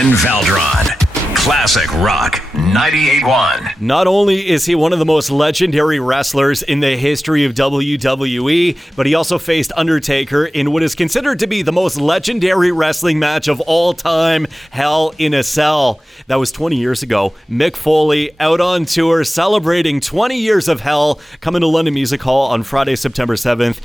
Ken Valdron. Classic Rock 98.1. Not only is he one of the most legendary wrestlers in the history of WWE, but he also faced Undertaker in what is considered to be the most legendary wrestling match of all time, Hell in a Cell. That was 20 years ago. Mick Foley out on tour celebrating 20 years of Hell coming to London Music Hall on Friday, September 7th,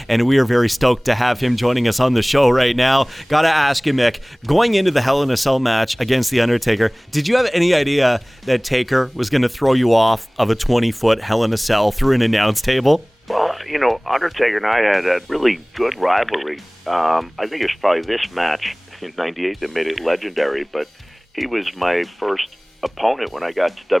and we are very stoked to have him joining us on the show right now. Gotta ask you, Mick, going into the Hell in a Cell match against The Undertaker, did you have any idea that Taker was going to throw you off of a 20 foot Hell in a Cell through an announce table? Well, you know, Undertaker and I had a really good rivalry. Um, I think it was probably this match in '98 that made it legendary. But he was my first opponent when I got to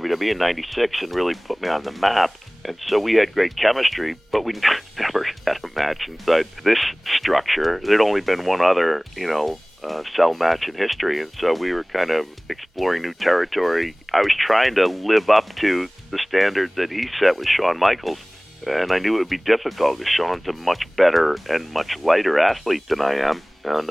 WWE in '96 and really put me on the map. And so we had great chemistry, but we never had a match inside this structure. There'd only been one other, you know, uh, cell match in history, and so we were kind of exploring new territory. I was trying to live up to the standard that he set with Shawn Michaels, and I knew it would be difficult because Shawn's a much better and much lighter athlete than I am. And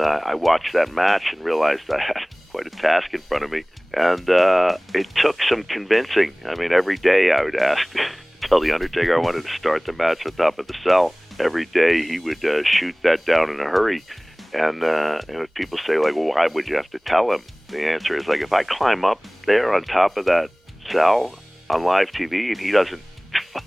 uh, I watched that match and realized I had quite a task in front of me, and uh, it took some convincing. I mean, every day I would ask. Tell the Undertaker I wanted to start the match on top of the cell. Every day he would uh, shoot that down in a hurry and, uh, and if people say like, well, why would you have to tell him? The answer is like, if I climb up there on top of that cell on live TV and he doesn't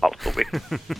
follow me,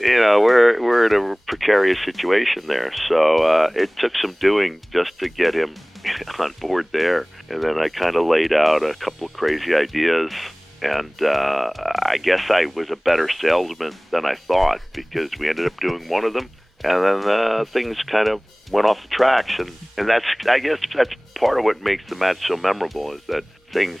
you know, we're we're in a precarious situation there. So uh, it took some doing just to get him on board there, and then I kind of laid out a couple of crazy ideas. And uh, I guess I was a better salesman than I thought because we ended up doing one of them, and then uh, things kind of went off the tracks, and and that's I guess that's part of what makes the match so memorable is that things.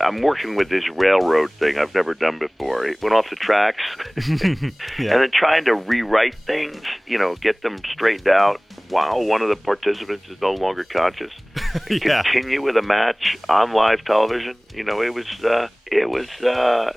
I'm working with this railroad thing I've never done before. It went off the tracks, yeah. and then trying to rewrite things, you know, get them straightened out while one of the participants is no longer conscious. yeah. Continue with a match on live television. You know, it was uh, it was uh,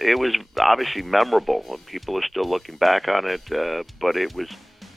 it was obviously memorable, and people are still looking back on it. Uh, but it was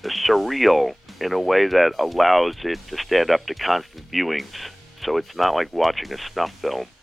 surreal in a way that allows it to stand up to constant viewings. So it's not like watching a snuff film.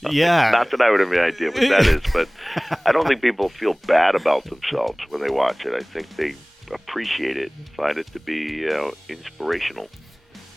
Yeah. Not that I would have any idea what that is, but I don't think people feel bad about themselves when they watch it. I think they appreciate it and find it to be know, inspirational.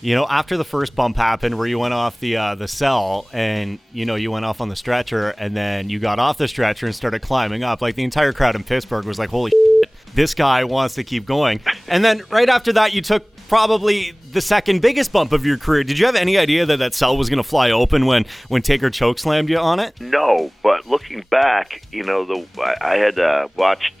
You know, after the first bump happened, where you went off the uh, the cell, and you know you went off on the stretcher, and then you got off the stretcher and started climbing up. Like the entire crowd in Pittsburgh was like, "Holy shit, this guy wants to keep going." And then right after that, you took probably the second biggest bump of your career. Did you have any idea that that cell was going to fly open when when Taker choke slammed you on it? No, but looking back, you know, the I had uh, watched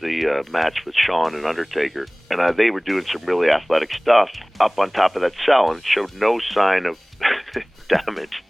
the uh, match with Shawn and Undertaker, and uh, they were doing some really athletic stuff up on top of that cell, and it showed no sign of damage.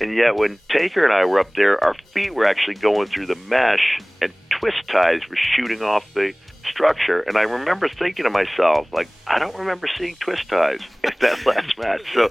And yet, when Taker and I were up there, our feet were actually going through the mesh, and twist ties were shooting off the structure. And I remember thinking to myself, like, I don't remember seeing twist ties in that last match. So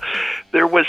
there was,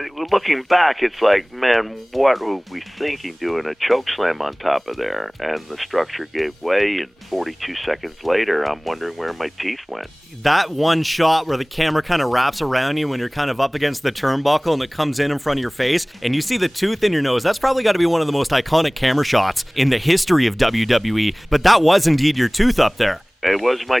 looking back, it's like, man, what were we thinking doing a choke slam on top of there? And the structure gave way, and 42 seconds later, I'm wondering where my teeth went. That one shot where the camera kind of wraps around you when you're kind of up against the turnbuckle and it comes in in front of your face, and you see the tooth in your nose, that's probably got to be one of the most iconic camera shots in the history of WWE. But that was indeed your tooth up there. It was my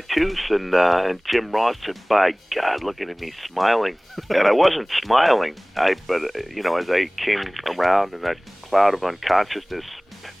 tooth, and uh, and Jim Ross said, "By God, looking at me smiling," and I wasn't smiling. I, but uh, you know, as I came around and that cloud of unconsciousness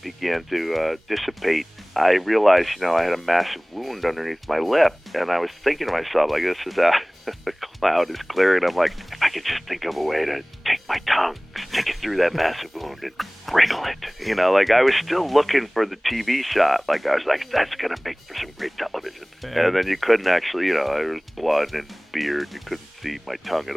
began to uh, dissipate, I realized, you know, I had a massive wound underneath my lip, and I was thinking to myself, like, this is a the cloud is clearing. I'm like, if I could just think of a way to take my tongue, stick it through that massive wound, and wriggle it. You know, like I was still looking for the TV shot. Like I was like, that's gonna make for some great television. And then you couldn't actually, you know, there was blood and beard. You couldn't see my tongue at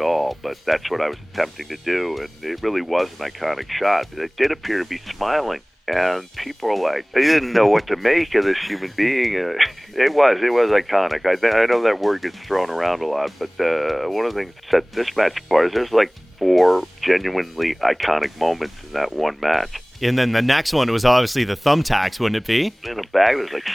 all. But that's what I was attempting to do, and it really was an iconic shot. It did appear to be smiling and people were like they didn't know what to make of this human being. Uh, it was it was iconic. I th- I know that word gets thrown around a lot, but uh, one of the things that set this match apart is there's like four genuinely iconic moments in that one match. And then the next one was obviously the thumbtacks, wouldn't it be? In a bag, there's like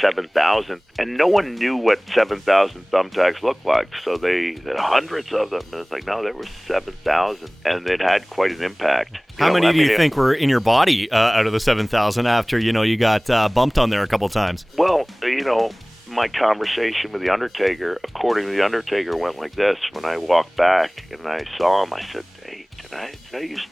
7,000. And no one knew what 7,000 thumbtacks looked like. So they had hundreds of them. And it's like, no, there were 7,000. And it had quite an impact. You How know, many I do you mean, it- think were in your body uh, out of the 7,000 after, you know, you got uh, bumped on there a couple times? Well, you know, my conversation with the Undertaker, according to the Undertaker, went like this. When I walked back and I saw him, I said, "Hey, did I did I use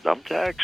thumbtacks?"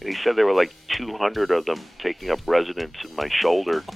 And he said there were like 200 of them taking up residence in my shoulder.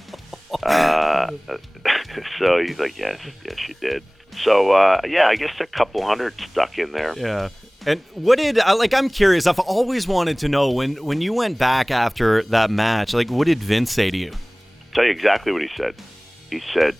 Uh, so he's like, "Yes, yes, you did." So uh, yeah, I guess a couple hundred stuck in there. Yeah. And what did like? I'm curious. I've always wanted to know when when you went back after that match. Like, what did Vince say to you? I'll tell you exactly what he said. He said,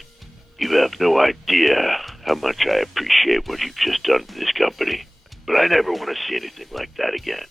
You have no idea how much I appreciate what you've just done for this company, but I never want to see anything like that again.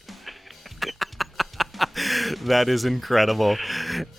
That is incredible.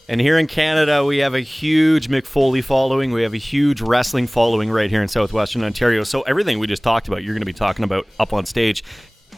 And here in Canada, we have a huge Mick Foley following. We have a huge wrestling following right here in southwestern Ontario. So everything we just talked about, you're going to be talking about up on stage.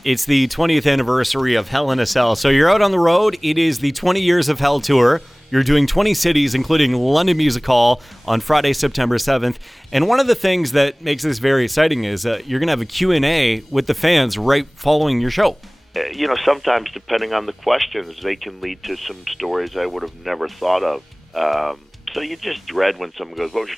It's the 20th anniversary of Hell in a Cell. So you're out on the road. It is the 20 Years of Hell tour. You're doing 20 cities, including London Music Hall on Friday, September 7th. And one of the things that makes this very exciting is uh, you're going to have a Q&A with the fans right following your show. Uh, You know, sometimes depending on the questions, they can lead to some stories I would have never thought of. Um, so you just dread when someone goes, "What was your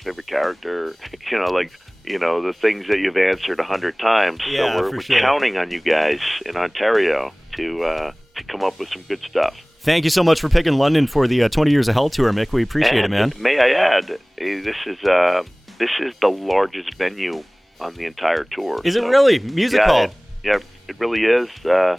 favorite character?" you know, like you know the things that you've answered a hundred times. Yeah, so we're, for we're sure. counting on you guys in Ontario to uh, to come up with some good stuff. Thank you so much for picking London for the uh, 20 Years of Hell tour, Mick. We appreciate it, man. May I add, eh, this is uh, this is the largest venue on the entire tour. Is it really? Music yeah, Hall? It, yeah, it really is. Uh,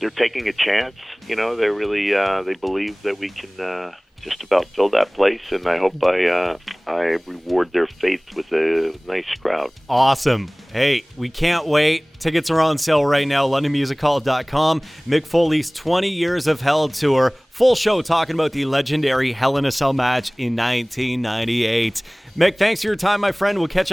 they're taking a chance. You know, they're really uh, they believe that we can uh, just about fill that place, and I hope I uh, I reward their faith with a nice crowd. Awesome. Hey, we can't wait. Tickets are on sale right now. LondonMusicHall.com. Mick Foley's 20 Years of Hell tour. Full show talking about the legendary Hell in a Cell match in 1998. Mick, thanks for your time, my friend. We'll catch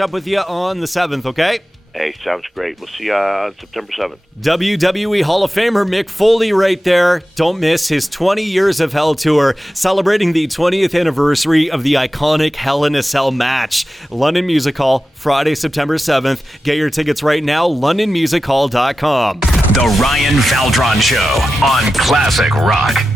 up with you on the 7th, okay? Hey, sounds great. We'll see you on September seventh. WWE Hall of Famer Mick Foley right there. Don't miss his 20 Years of Hell tour, celebrating the 20th anniversary of the iconic Hell in a Cell match. London Music Hall, Friday, September 7th. Get your tickets right now, londonmusichall.com. The Ryan Valdron Show on Classic Rock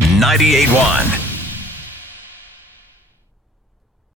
98.1.